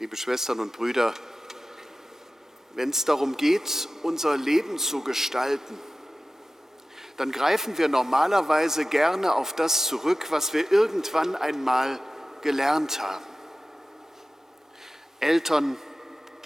liebe Schwestern und Brüder, wenn es darum geht, unser Leben zu gestalten, dann greifen wir normalerweise gerne auf das zurück, was wir irgendwann einmal gelernt haben. Eltern,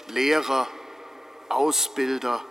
Lehrer, Ausbilder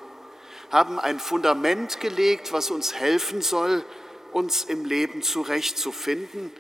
haben ein Fundament gelegt, was uns helfen soll, uns im Leben zurechtzufinden.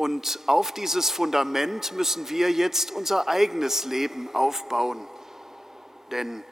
Und auf dieses Fundament müssen wir jetzt unser eigenes Leben aufbauen. Denn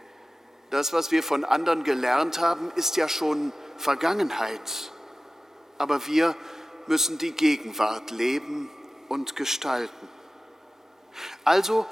das, was wir von anderen gelernt haben, ist ja schon Vergangenheit. Aber wir müssen die Gegenwart leben und gestalten. Also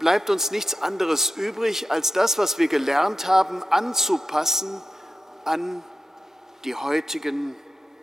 bleibt uns nichts anderes übrig, als das, was wir gelernt haben, anzupassen an die heutigen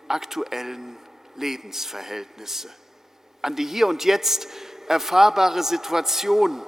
aktuellen Lebensverhältnisse, an die hier und jetzt erfahrbare Situation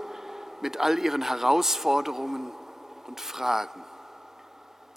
mit all ihren Herausforderungen und Fragen.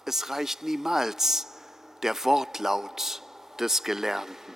Es reicht niemals der Wortlaut des Gelernten.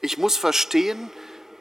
Ich muss verstehen,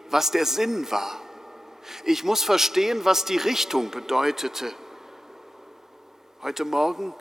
was der Sinn war. Ich muss verstehen, was die Richtung bedeutete. Heute Morgen,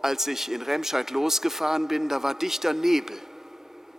als ich in Remscheid losgefahren bin, da war dichter Nebel.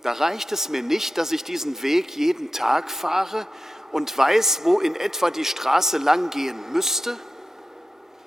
Da reicht es mir nicht, dass ich diesen Weg jeden Tag fahre und weiß, wo in etwa die Straße lang gehen müsste,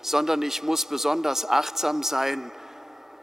sondern ich muss besonders achtsam sein,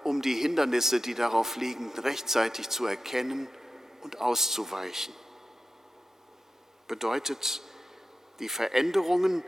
um die Hindernisse, die darauf liegen, rechtzeitig zu erkennen und auszuweichen. Bedeutet, die Veränderungen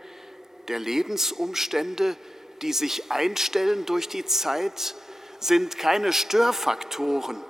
der Lebensumstände, die sich einstellen durch die Zeit, sind keine Störfaktoren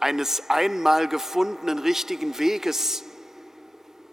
eines einmal gefundenen richtigen Weges,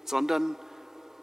sondern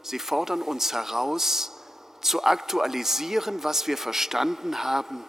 sie fordern uns heraus, zu aktualisieren, was wir verstanden haben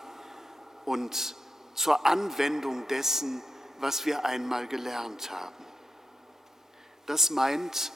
und zur Anwendung dessen, was wir einmal gelernt haben. Das meint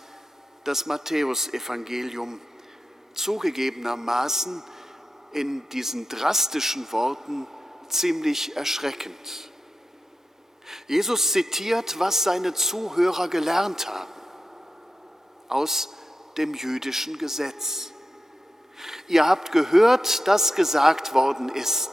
das Matthäusevangelium zugegebenermaßen in diesen drastischen Worten ziemlich erschreckend. Jesus zitiert, was seine Zuhörer gelernt haben aus dem jüdischen Gesetz. Ihr habt gehört, dass gesagt worden ist.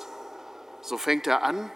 So fängt er an.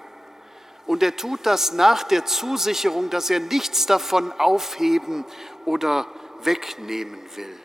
Und er tut das nach der Zusicherung, dass er nichts davon aufheben oder wegnehmen will.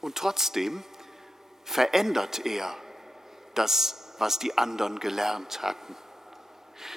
Und trotzdem verändert er das, was die anderen gelernt hatten.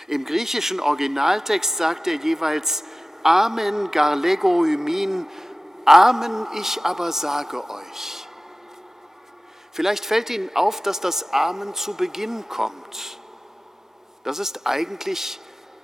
Im griechischen Originaltext sagt er jeweils Amen garlego hymin, Amen, ich aber sage euch. Vielleicht fällt Ihnen auf, dass das Amen zu Beginn kommt. Das ist eigentlich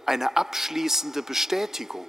eine abschließende Bestätigung.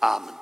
Amen.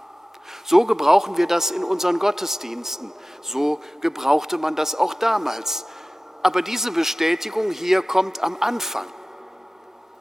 So gebrauchen wir das in unseren Gottesdiensten. So gebrauchte man das auch damals. Aber diese Bestätigung hier kommt am Anfang.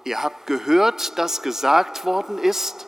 Ihr habt gehört, dass gesagt worden ist,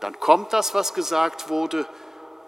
dann kommt das, was gesagt wurde,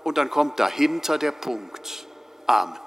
und dann kommt dahinter der Punkt. Amen.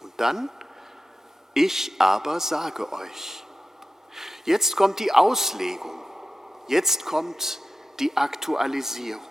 Und dann, ich aber sage euch. Jetzt kommt die Auslegung, jetzt kommt die Aktualisierung.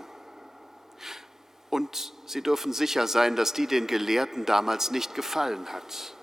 Und Sie dürfen sicher sein, dass die den Gelehrten damals nicht gefallen hat.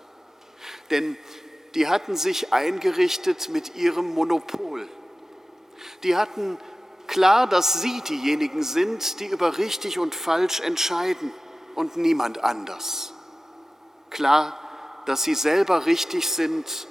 Denn die hatten sich eingerichtet mit ihrem Monopol. Die hatten klar, dass sie diejenigen sind, die über richtig und falsch entscheiden und niemand anders. Klar, dass sie selber richtig sind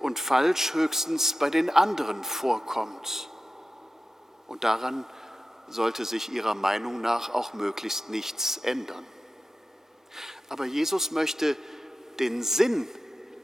und falsch höchstens bei den anderen vorkommt. Und daran sollte sich ihrer Meinung nach auch möglichst nichts ändern. Aber Jesus möchte den Sinn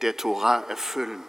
der Tora erfüllen.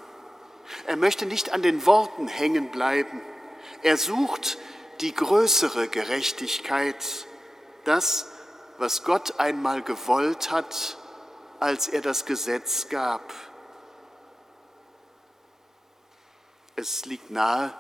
Er möchte nicht an den Worten hängen bleiben. Er sucht die größere Gerechtigkeit, das, was Gott einmal gewollt hat, als er das Gesetz gab. Es liegt nahe,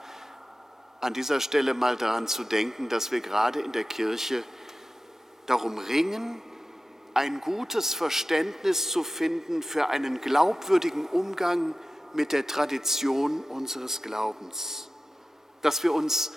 an dieser Stelle mal daran zu denken, dass wir gerade in der Kirche darum ringen, ein gutes Verständnis zu finden für einen glaubwürdigen Umgang mit der Tradition unseres Glaubens. Dass wir uns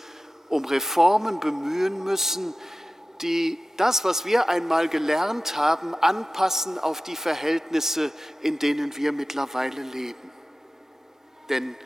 um Reformen bemühen müssen, die das, was wir einmal gelernt haben, anpassen auf die Verhältnisse, in denen wir mittlerweile leben. Denn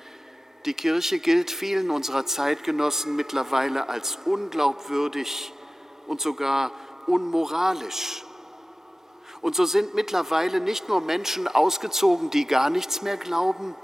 die Kirche gilt vielen unserer Zeitgenossen mittlerweile als unglaubwürdig und sogar unmoralisch. Und so sind mittlerweile nicht nur Menschen ausgezogen, die gar nichts mehr glauben,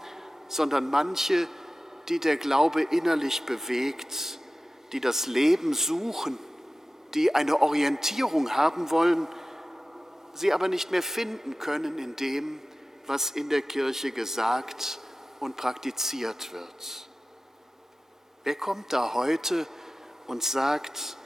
sondern manche, die der Glaube innerlich bewegt, die das Leben suchen, die eine Orientierung haben wollen, sie aber nicht mehr finden können in dem, was in der Kirche gesagt und praktiziert wird. Wer kommt da heute und sagt,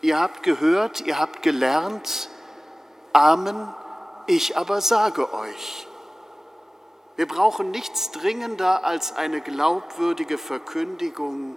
ihr habt gehört, ihr habt gelernt, Amen, ich aber sage euch. Wir brauchen nichts dringender als eine glaubwürdige Verkündigung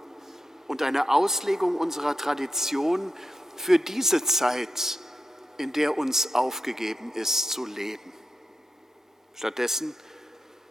und eine Auslegung unserer Tradition für diese Zeit, in der uns aufgegeben ist zu leben. Stattdessen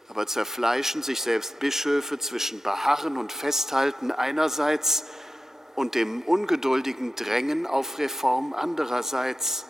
aber zerfleischen sich selbst Bischöfe zwischen Beharren und Festhalten einerseits und dem ungeduldigen Drängen auf Reform andererseits.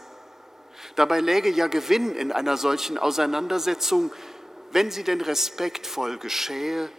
Dabei läge ja Gewinn in einer solchen Auseinandersetzung, wenn sie denn respektvoll geschähe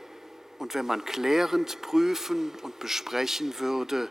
und wenn man klärend prüfen und besprechen würde,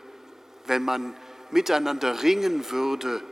wenn man miteinander ringen würde,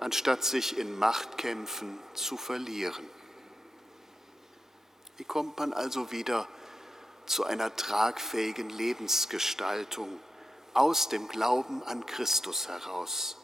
anstatt sich in Machtkämpfen zu verlieren. Wie kommt man also wieder zu einer tragfähigen Lebensgestaltung aus dem Glauben an Christus heraus?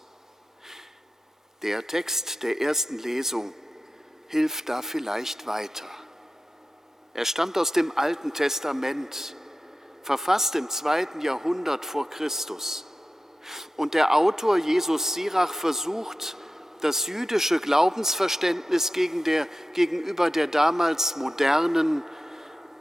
Der Text der ersten Lesung hilft da vielleicht weiter. Er stammt aus dem Alten Testament, verfasst im zweiten Jahrhundert vor Christus. Und der Autor Jesus Sirach versucht, das jüdische Glaubensverständnis gegen der, gegenüber der damals modernen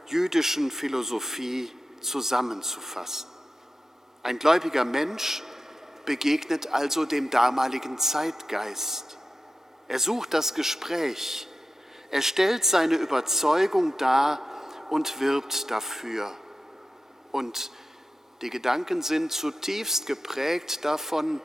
jüdischen Philosophie zusammenzufassen. Ein gläubiger Mensch begegnet also dem damaligen Zeitgeist. Er sucht das Gespräch, er stellt seine Überzeugung dar und wirbt dafür. Und die Gedanken sind zutiefst geprägt davon,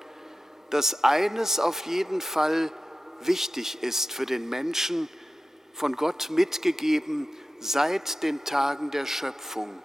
dass eines auf jeden Fall wichtig ist für den Menschen, von Gott mitgegeben seit den Tagen der Schöpfung,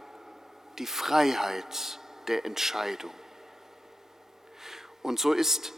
die Freiheit der Entscheidung. Und so ist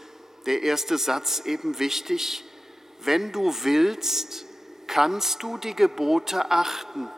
der erste Satz eben wichtig, wenn du willst, kannst du die Gebote achten,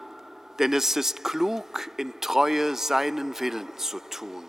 denn es ist klug, in Treue seinen Willen zu tun.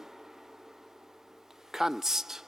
Kannst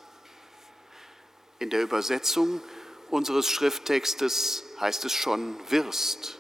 in der Übersetzung unseres Schrifttextes heißt es schon wirst.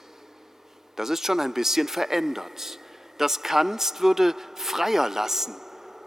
Das ist schon ein bisschen verändert. Das kannst würde freier lassen,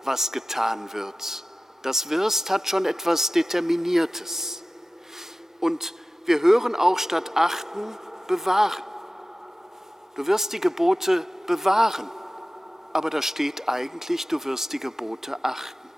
was getan wird. Das wirst hat schon etwas Determiniertes. Und wir hören auch statt achten, bewahren. Du wirst die Gebote bewahren, aber da steht eigentlich, du wirst die Gebote achten.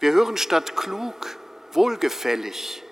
Wir hören statt klug, wohlgefällig.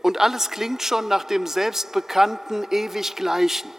Und alles klingt schon nach dem selbstbekannten ewig Gleichen.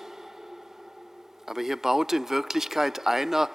Aber hier baut in Wirklichkeit einer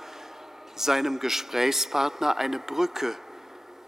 seinem Gesprächspartner eine Brücke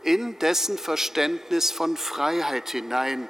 in dessen Verständnis von Freiheit hinein.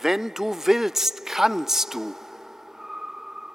Wenn du willst, kannst du.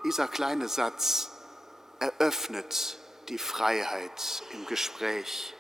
Dieser kleine Satz eröffnet die Freiheit im Gespräch.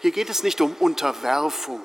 Hier geht es nicht um Unterwerfung,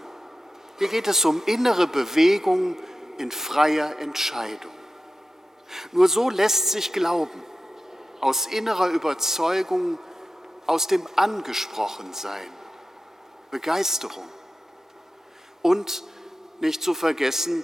hier geht es um innere Bewegung in freier Entscheidung. Nur so lässt sich glauben, aus innerer Überzeugung, aus dem Angesprochensein, Begeisterung und nicht zu vergessen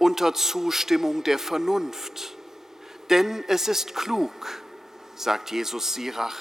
unter Zustimmung der Vernunft. Denn es ist klug, sagt Jesus Sirach,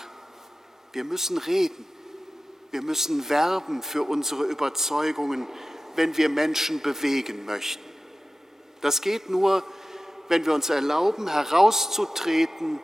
wir müssen reden, wir müssen werben für unsere Überzeugungen, wenn wir Menschen bewegen möchten. Das geht nur, wenn wir uns erlauben, herauszutreten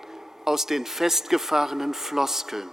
aus den festgefahrenen Floskeln,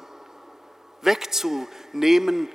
wegzunehmen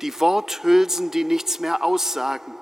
die Worthülsen, die nichts mehr aussagen,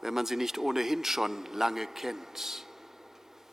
wenn man sie nicht ohnehin schon lange kennt.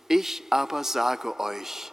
Ich aber sage euch,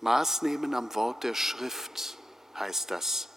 Maß nehmen am Wort der Schrift heißt das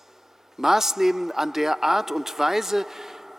Maß nehmen an der Art und Weise,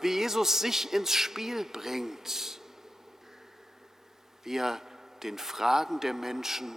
wie Jesus sich ins Spiel bringt, wie er den Fragen der Menschen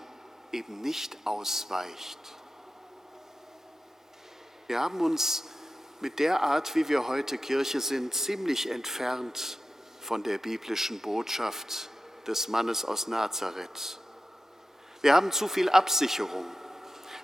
eben nicht ausweicht. Wir haben uns mit der Art, wie wir heute Kirche sind, ziemlich entfernt von der biblischen Botschaft des Mannes aus Nazareth. Wir haben zu viel Absicherung,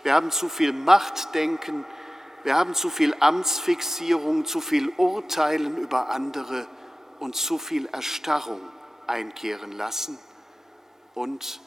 wir haben zu viel Machtdenken, wir haben zu viel Amtsfixierung, zu viel Urteilen über andere und zu viel Erstarrung einkehren lassen und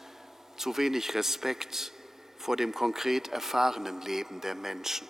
zu wenig Respekt vor dem konkret erfahrenen Leben der Menschen,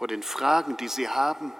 vor den Fragen, die sie haben,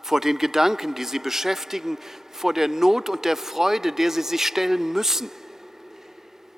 vor den Gedanken, die sie beschäftigen, vor der Not und der Freude, der sie sich stellen müssen.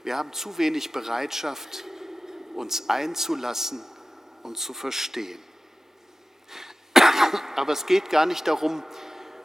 Wir haben zu wenig Bereitschaft, uns einzulassen und zu verstehen. Aber es geht gar nicht darum,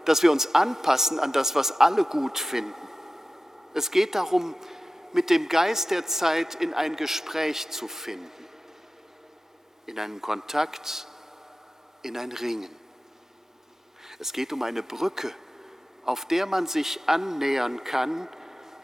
dass wir uns anpassen an das, was alle gut finden. Es geht darum, mit dem Geist der Zeit in ein Gespräch zu finden, in einen Kontakt, in ein Ringen. Es geht um eine Brücke, auf der man sich annähern kann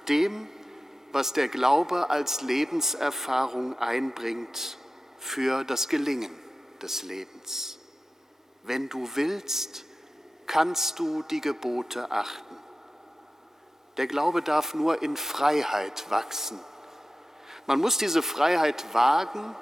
dem, was der Glaube als Lebenserfahrung einbringt für das Gelingen des Lebens. Wenn du willst, kannst du die Gebote achten. Der Glaube darf nur in Freiheit wachsen. Man muss diese Freiheit wagen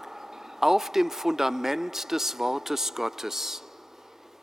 auf dem Fundament des Wortes Gottes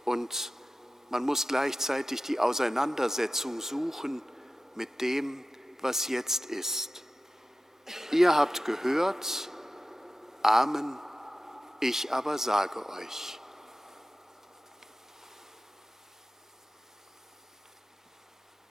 und man muss gleichzeitig die Auseinandersetzung suchen mit dem, was jetzt ist. Ihr habt gehört, Amen, ich aber sage euch.